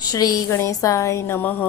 શ્રી ગણેશાય નમઃ.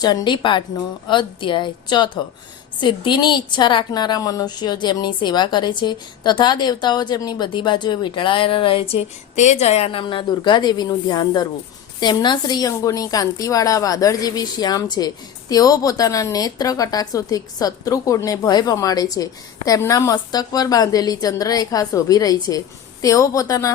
ચંડીપાઠનો અધ્યાય ચોથો. સિદ્ધિની ઈચ્છા રાખનારા મનુષ્યો જેમની સેવા કરે છે તથા દેવતાઓ જેમની બધી બાજુએ વીંટળાયેલા રહે છે તે જયા નામના દુર્ગાદેવીનું ધ્યાન ધરવું. તેમના શ્રી અંગોની કાંતિવાળા વાદળ જેવી શ્યામ છે. તેઓ પોતાના નેત્ર કટાક્ષોથી શત્રુકુળને ભય પમાડે છે. તેમના મસ્તક પર બાંધેલી ચંદ્રરેખા શોભી રહી છે. તેઓ પોતાના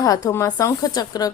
હાથોમાં શંખ ચક્ર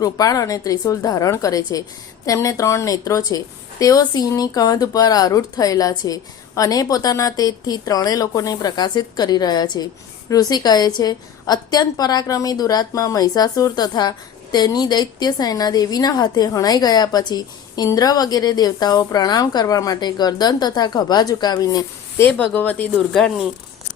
કૃપાળ અને ત્રિશુલ ધારણ કરે છે. તેમને ત્રણ નેત્રો છે. તેઓ સિંહની કંધ પર આરૂઢ થયેલા છે અને પોતાના તેજથી ત્રણેય લોકોને પ્રકાશિત કરી રહ્યા છે. ઋષિ કહે છે, અત્યંત પરાક્રમી દુરાત્મા મહિષાસુર તથા તેની દૈત્ય સેના દેવીના હાથે હણાઈ ગયા પછી ઇન્દ્ર વગેરે દેવતાઓ પ્રણામ કરવા માટે ગરદન તથા ખભા ઝુકાવીને તે ભગવતી દુર્ગાની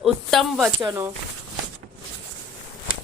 ઉત્તમ વચનો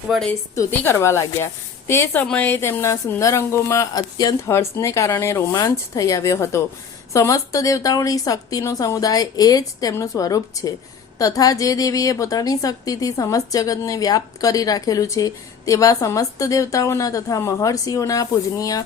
વડે સ્તુતિ કરવા લાગ્યા. તે સમયે તેમના સુંદર અંગોમાં અત્યંત હર્ષને કારણે રોમાંચ થઈ આવ્યો હતો. સમસ્ત દેવતાઓની શક્તિનો સમુદાય એ જ તેમનું સ્વરૂપ છે. તથા જે દેવીએ પોતાની શક્તિથી સમસ્ત જગતને વ્યાપ્ત કરી રાખેલું છે, તેવા સમસ્ત દેવતાઓના તથા મહર્ષિઓના પૂજનીય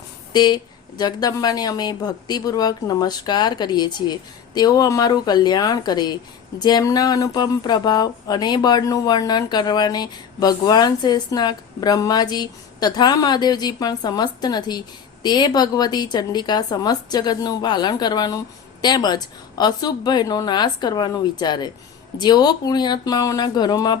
તે જગદંબાને અમે ભક્તિપૂર્વક નમસ્કાર કરીએ છીએ. તેઓ અમારું કલ્યાણ કરે. જેમના અનુપમ પ્રભાવ અને બળનું વર્ણન કરવાને ભગવાન શેષનાગ, બ્રહ્માજી તથા મહાદેવજી પણ સમસ્ત નથી. તે ભગવતી ચંડિકા સમસ્ત જગતનું પાલન કરવાનું તેમજ અશુભ ભયનો નાશ કરવાનું વિચારે. જેઓ પુણ્યાત્માઓના ઘરોમાં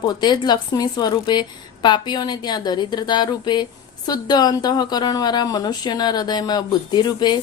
પોતે જ લક્ષ્મી સ્વરૂપે પાપીઓને ત્યાં દરિદ્રતા રૂપે શુદ્ધ અંતઃકરણવાળા મનુષ્યના હૃદયમાં બુદ્ધિરૂપે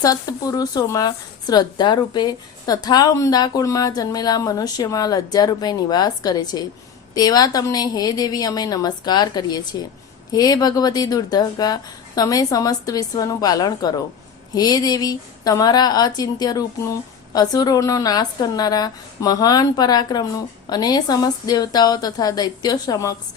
સત્પુરુષોમાં શ્રદ્ધા રૂપે તથા ઉમદા કુળમાં જન્મેલા મનુષ્યમાં લજ્જા રૂપે નિવાસ કરે છે. તેવા તમને હે દેવી અમે નમસ્કાર કરીએ છીએ. હે ભગવતી દુર્ધગા, તમે સમસ્ત વિશ્વનું પાલન કરો. હે દેવી, તમારા અચિંત્ય રૂપનું, અસુરોનો નાશ કરનારા મહાન પરાક્રમનું અને સમસ્ત દેવતાઓ તથા દૈત્યો સમક્ષ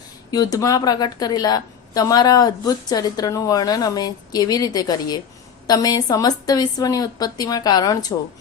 યુદ્ધમાં પ્રગટ કરેલા તમારા અદ્ભુત ચરિત્રનું વર્ણન અમે કેવી રીતે કરીએ? તમે સમસ્ત વિશ્વની ઉત્પત્તિમાં કારણ છો.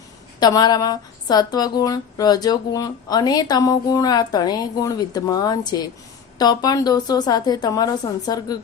તમારામાં સત્વગુણ, રજોગુણ અને તમોગુણ આ ત્રણેય ગુણ વિદ્યમાન છે. તો પણ દોષો સાથે તમારો સંસર્ગ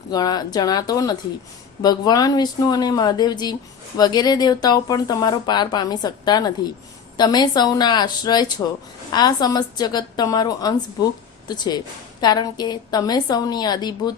જણાતો નથી. ભગવાન, વિષ્ણુ અને મહાદેવજી વગેરે દેવતાઓ પણ તમારો પાર પામી શકતા નથી. તમે સૌના આશ્રય છો. આ સમસ્ત જગત તમારું અંશભૂત છે. કારણ કે તમે સૌની આદિભૂત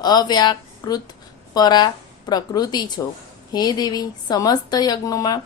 અવ્યાકૃત પરા પ્રકૃતિ છો. હે દેવી, સમસ્ત યજ્ઞોમાં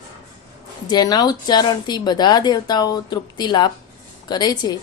જેના ઉચ્ચારણથી બધા દેવતાઓ તૃપ્તિ લાભ કરે છે,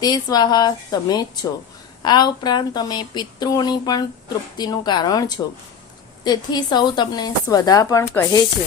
તે સ્વાહા તમે જ છો. આ ઉપરાંત તમે પિતૃઓની પણ તૃપ્તિનું કારણ છો. તેથી સૌ તમને સ્વધા પણ કહે છે.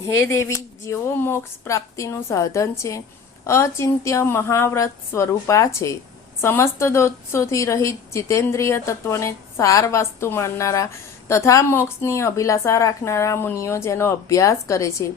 હે દેવી, જેઓ મોક્ષ પ્રાપ્તિનું સાધન છે, અચિંત્ય મહાવ્રત સ્વરૂપા છે. સમસ્ત દોષોથી રહિત જીતેન્દ્રિય તત્વને સાર વાસ્તુ માનનારા તથા મોક્ષની અભિલાષા રાખનારા મુનિઓ જેનો અભ્યાસ કરે છે.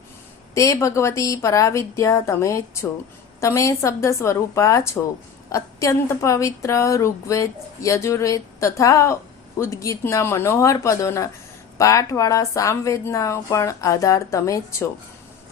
તે ભગવતી પરાવિદ્યા તમે જ છો. તમે શબ્દ સ્વરૂપા છો. અત્યંત પવિત્ર ઋગ્વેદ, યજુર્વેદ તથા ઉદ્ગીતના મનોહર પદોના પાઠવાળા સામવેદના પણ આધાર તમે જ છો.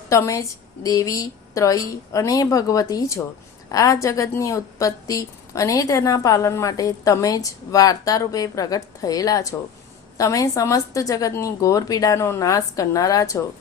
તમે જ દેવી, ત્રયી અને ભગવતી છો. આ જગતની ઉત્પત્તિ અને તેના પાલન માટે તમે જ વાર્તા રૂપે પ્રગટ થયેલા છો. તમે સમસ્ત જગતની ઘોર પીડાનો નાશ કરનારા છો.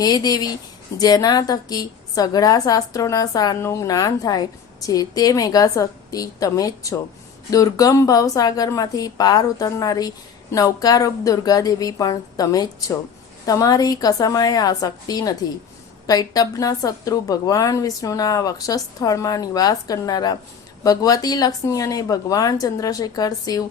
હે દેવી, જેના તકી સઘળા શાસ્ત્રોના સારનું જ્ઞાન થાય છે, તે મેઘાશક્તિ તમે જ છો. દુર્ગમ ભવસાગરમાંથી પાર ઉતરનારી નૌકારૂપ દુર્ગાદેવી પણ તમે જ છો. તમારી કસમાએ આ શક્તિ નથી. કૈટબના શત્રુ ભગવાન વિષ્ણુના વક્ષસ્થળમાં નિવાસ કરનારા ભગવતી લક્ષ્મી અને ભગવાન ચંદ્રશેખર શિવ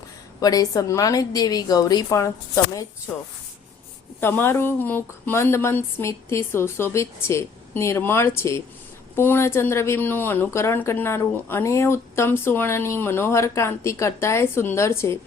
વડે સન્માનિત દેવી ગૌરી પણ તમે જ છો. તમારું મુખ મંદ મંદ સ્મિતથી સુશોભિત છે, નિર્મળ છે. પૂર્ણ ચંદ્રબીમનું અનુકરણ કરનારું અને ઉત્તમ સુવર્ણની મનોહર કાંતિ કરતાંય સુંદર છે.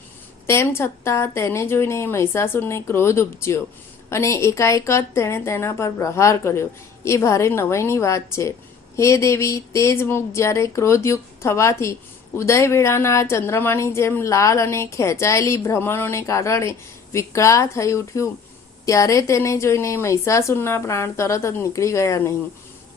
તેમ છતાં તેને જોઈને મહિષાસુરને ક્રોધ ઉપજ્યો અને એકાએક જ તેણે તેના પર પ્રહાર કર્યો. એ ભારે નવાઈની વાત છે. હે દેવી તે જ મુખ જ્યારે ક્રોધયુક્ત થવાથી ઉદય વેળાના ચંદ્રમાની જેમ લાલ અને ખેંચાયેલી ભ્રમણોને કારણે વિકળા થઈ ઉઠ્યું, ત્યારે તેને જોઈને મહિષાસુરના પ્રાણ તરત જ નીકળી ગયા નહીં.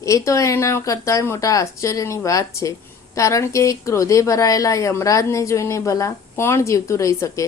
એ તો એના કરતાં મોટા આશ્ચર્યની વાત છે, કારણ કે ક્રોધે ભરાયેલા યમરાજને જોઈને ભલા કોણ જીવતું રહી શકે?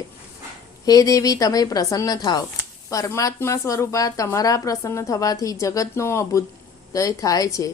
હે દેવી, તમે પ્રસન્ન થાઓ. પરમાત્મા સ્વરૂપા તમારા પ્રસન્ન થવાથી જગતનો અભુદય થાય છે.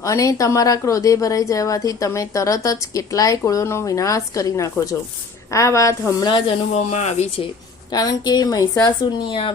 અને તમારા ક્રોધે ભરાઈ જવાથી તમે તરત જ કેટલાય કુળોનો વિનાશ કરી નાખો છો. આ વાત હમણાં જ અનુભવમાં આવી છે. કારણ કે મહિષાસુરની આ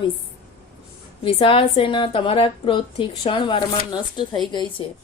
વિશાળ સેના તમારા ક્રોધથી ક્ષણવારમાં નષ્ટ થઈ ગઈ છે.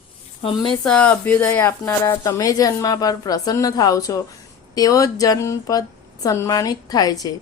હંમેશા અભ્યુદય આપનારા તમે જન્મા પર પ્રસન્ન થાઓ છો. તેઓ જ જનપદ સન્માનિત થાય છે.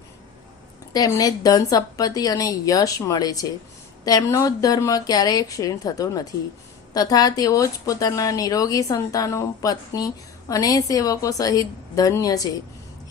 તેમને ધન સંપત્તિ અને યશ મળે છે. તેમનો ધર્મ ક્યારેય ક્ષીણ થતો નથી. તથા તેઓ જ પોતાના નિરોગી સંતાનો, પત્ની અને સેવકો સહિત ધન્ય છે.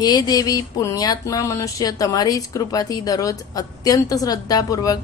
હે દેવી, પુણ્યાત્મા મનુષ્ય, તમારી જ કૃપાથી દરરોજ અત્યંત શ્રદ્ધાપૂર્વક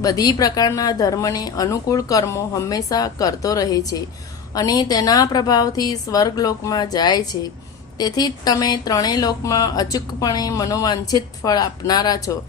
બધી પ્રકારના ધર્મને અનુકૂળ કર્મો હંમેશા કરતો રહે છે અને તેના પ્રભાવથી સ્વર્ગલોકમાં જાય છે. તેથી જ તમે ત્રણેય લોકમાં અચૂકપણે મનોવાંછિત ફળ આપનારા છો.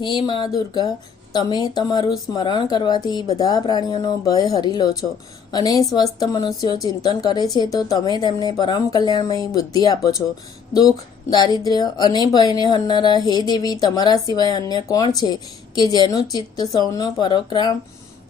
હે મા દુર્ગા તમે તમારું સ્મરણ કરવાથી બધા પ્રાણીઓનો ભય હરી લો છો અને સ્વસ્થ મનુષ્યો ચિંતન કરે છે તો તમે તેમને પરમ કલ્યાણમય બુદ્ધિ આપો છો. દુઃખ, દારિદ્ર્ય અને ભયને હરનારા હે દેવી તમારા સિવાય અન્ય કોણ છે કે જેનું ચિત્ત સૌનો પરોક્રમ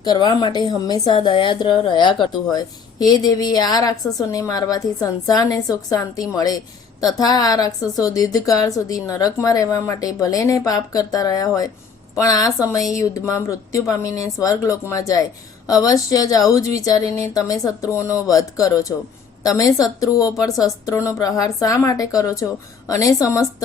કરવા માટે હંમેશા દયાદ્ર રહ્યા કરતું હોય? હે દેવી, આ રાક્ષસોને મારવાથી સંસારને સુખ શાંતિ મળે તથા આ રાક્ષસો દીર્ઘકાળ સુધી નરકમાં રહેવા માટે ભલેને પાપ કરતા રહ્યા હોય પણ આ સમયે યુદ્ધમાં મૃત્યુ પામીને સ્વર્ગલોકમાં જાય. અવશ્ય જ આવું જ વિચારીને તમે શત્રુઓનો વધ કરો છો. તમે શત્રુઓ પર શસ્ત્રોનો પ્રહાર શા માટે કરો છો? અને સમસ્ત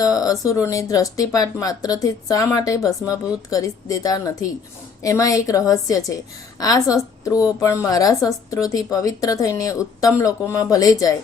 અસુરોને દ્રષ્ટિપાત માત્રથી શા માટે ભસ્મભૂત કરી દેતા નથી? એમાં એક રહસ્ય છે. આ શસ્ત્રુઓ પણ મારા શસ્ત્રોથી પવિત્ર થઈને ઉત્તમ લોકોમાં ભલે જાય.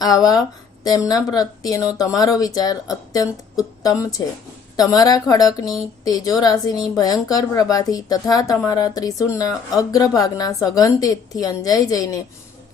આવા તેમના પ્રત્યેનો તમારો વિચાર અત્યંત ઉત્તમ છે. તમારા ખડકની તેજો રાશિની ભયંકર પ્રભાથી તથા તમારા ત્રિશુળના અગ્રભાગના સઘન તેજથી અંજાઈ જઈને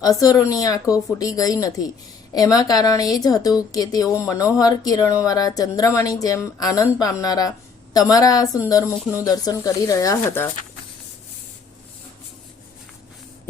અસુરોની આંખો ફૂટી ગઈ નથી. એમાં કારણ એ જ હતું કે તેઓ મનોહર કિરણોવાળા ચંદ્રમાની જેમ આનંદ પામનારા તમારા આ સુંદર મુખનું દર્શન કરી રહ્યા હતા.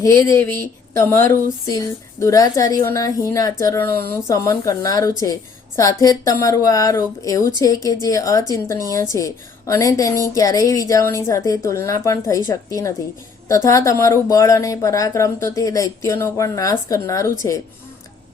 હે દેવી, તમારું શીલ દુરાચારીઓના હીન આચરણોનું સમન કરનારું છે. સાથે જ તમારું આ રૂપ એવું છે કે જે અચિંતનીય છે અને તેની ક્યારેય બીજાઓની સાથે તુલના પણ થઈ શકતી નથી. તથા તમારું બળ અને પરાક્રમ તો તે દૈત્યોનો પણ નાશ કરનારું છે.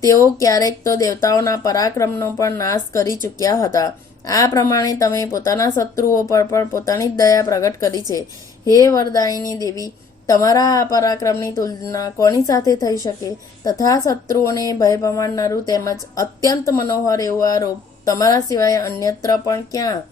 તેઓ ક્યારેક તો દેવતાઓના પરાક્રમનો પણ નાશ કરી ચૂક્યા હતા. આ પ્રમાણે તમે પોતાના શત્રુઓ પર પણ પોતાની જ દયા પ્રગટ કરી છે. હે વરદાયની દેવી તમારા આ પરાક્રમની તુલના કોની સાથે થઈ શકે? તથા શત્રુઓને ભય પમાડનારું તેમજ અત્યંત મનોહર એવું આ રૂપ તમારા સિવાય અન્યત્ર પણ ક્યાં?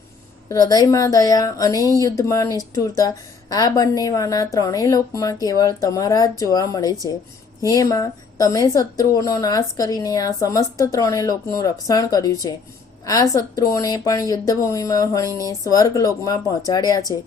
હૃદયમાં દયા અને યુદ્ધમાં નિષ્ઠુરતા, આ બંનેવાના ત્રણેય લોકમાં કેવળ તમારા જ જોવા મળે છે. હે માં, તમે શત્રુઓનો નાશ કરીને આ સમસ્ત ત્રણેય લોકનું રક્ષણ કર્યું છે. આ શત્રુઓને પણ યુદ્ધભૂમિમાં હણીને સ્વર્ગ લોકમાં પહોંચાડ્યા છે.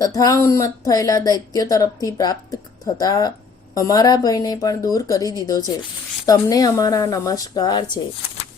તથા ઉન્મત્ત થયેલા દૈત્યો તરફથી પ્રાપ્ત થતા અમારા ભયને પણ દૂર કરી દીધો છે. તમને અમારા નમસ્કાર છે.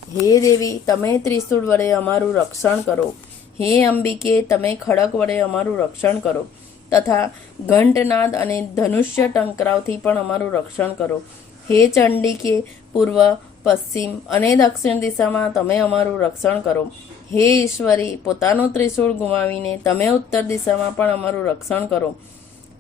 હે દેવી, તમે ત્રિશૂળ વડે અમારું રક્ષણ કરો. હે અંબિકે, તમે ખડક વડે અમારું રક્ષણ કરો. તથા ઘંટનાદ અને ધનુષ્ય ટંકરાવથી પણ અમારું રક્ષણ કરો. હે ચંડિકે, પૂર્વ, પશ્ચિમ અને દક્ષિણ દિશામાં તમે અમારું રક્ષણ કરો. હે ઈશ્વરી, પોતાનું ત્રિશૂળ ગુમાવીને તમે ઉત્તર દિશામાં પણ અમારું રક્ષણ કરો.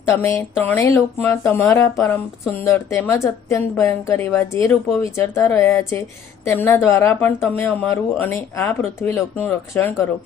તમે ત્રણેય લોકમાં તમારા પરમ સુંદર તેમજ અત્યંત ભયંકર એવા જે રૂપો વિચરતા રહ્યા છે, તેમના દ્વારા પણ તમે અમારું અને આ પૃથ્વી લોકનું રક્ષણ કરો.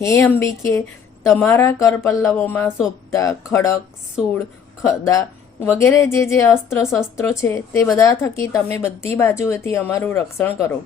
હે અંબિકે, તમારા કરપલ્લવોમાં શોભતા ખડક, સૂળ, ખદા વગેરે જે જે અસ્ત્ર શસ્ત્રો છે, તે બધા થકી તમે બધી બાજુએથી અમારું રક્ષણ કરો.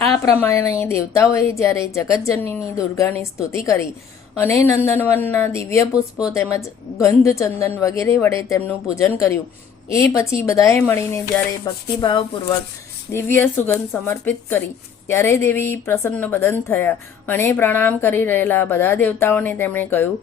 આ પ્રમાણે દેવતાઓએ જ્યારે જગતજનનીની દુર્ગાની સ્તુતિ કરી અને નંદનવનના દિવ્ય પુષ્પો તેમજ ગંધ ચંદન વગેરે વડે તેમનું પૂજન કર્યું, એ પછી બધાએ મળીને જ્યારે ભક્તિભાવપૂર્વક દિવ્ય સુગંધ સમર્પિત કરી, ત્યારે દેવી પ્રસન્ન બદન થયા અને પ્રણામ કરી રહેલા બધા દેવતાઓને તેમણે કહ્યું,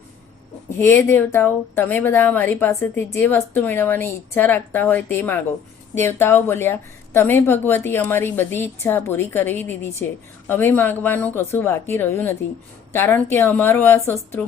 હે દેવતાઓ, તમે બધા મારી પાસેથી જે વસ્તુ મેળવવાની ઈચ્છા રાખતા હોય તે માગો. દેવતાઓ બોલ્યા, તમે ભગવતી અમારી બધી ઈચ્છા પૂરી કરી દીધી છે. હવે માગવાનું કશું બાકી રહ્યું નથી, કારણ કે અમારો આ શસ્ત્રુ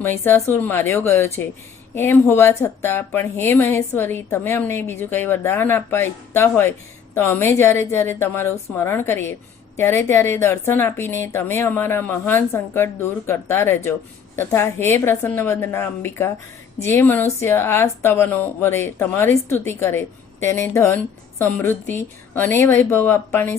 મહિષાસુર માર્યો ગયો છે. એમ હોવા છતાં, પણ હે મહેશ્વરી, તમે અમને બીજું કંઈ વરદાન આપવા ઈચ્છતા હોય, તો અમે જ્યારે જ્યારે તમારું સ્મરણ કરીએ, ત્યારે ત્યારે દર્શન આપીને તમે અમારા મહાન સંકટ દૂર કરતા રહેજો. તથા હે પ્રસન્ન વંદના અંબિકા, જે મનુષ્ય આ સ્તવનો વડે તમારી સ્તુતિ કરે તેને ધન, સમૃદ્ધિ અને વૈભવ આપવાની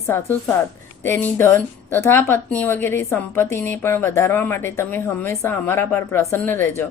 સાથોસાથ તેની ધન તથા પત્ની વગેરે સંપત્તિને પણ વધારવા માટે તમે હંમેશા અમારા પર પ્રસન્ન રહેજો.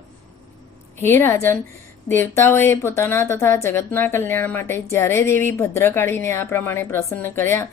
હે રાજન, દેવતાઓએ પોતાના તથા જગતના કલ્યાણ માટે જ્યારે દેવી ભદ્રકાળીને આ પ્રમાણે પ્રસન્ન કર્યા,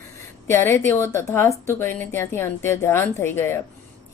ત્યારે તેઓ તથાસ્તુ કહીને ત્યાંથી અંત્ય ધ્યાન થઈ ગયા.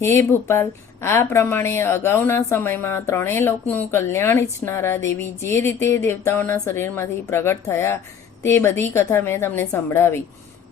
હે ભોપાલ, આ પ્રમાણે અગાઉના સમયમાં ત્રણેય લોકનું કલ્યાણ ઈચ્છનારા દેવી જે રીતે દેવતાઓના શરીરમાંથી પ્રગટ થયા તે બધી કથા મેં તમને સંભળાવી.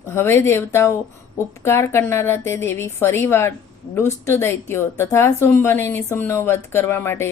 હવે દેવતાઓ ઉપકાર કરનારા તે દેવી ફરીવાર દુષ્ટ દૈત્યો તથા સુંભ અને નિશુંભનો વધ કરવા માટે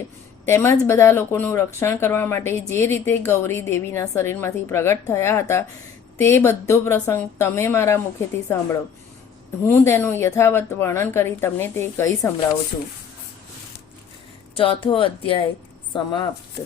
તેમજ બધા લોકોનું રક્ષણ કરવા માટે જે રીતે ગૌરી દેવીના શરીરમાંથી પ્રગટ થયા હતા તે બધો પ્રસંગ તમે મારા મુખેથી સાંભળો. હું તેનું યથાવત વર્ણન કરી તમને તે કહી સંભળાવું છું. ચોથો અધ્યાય સમાપ્ત.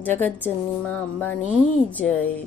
જગતજનની માં અંબાની જય.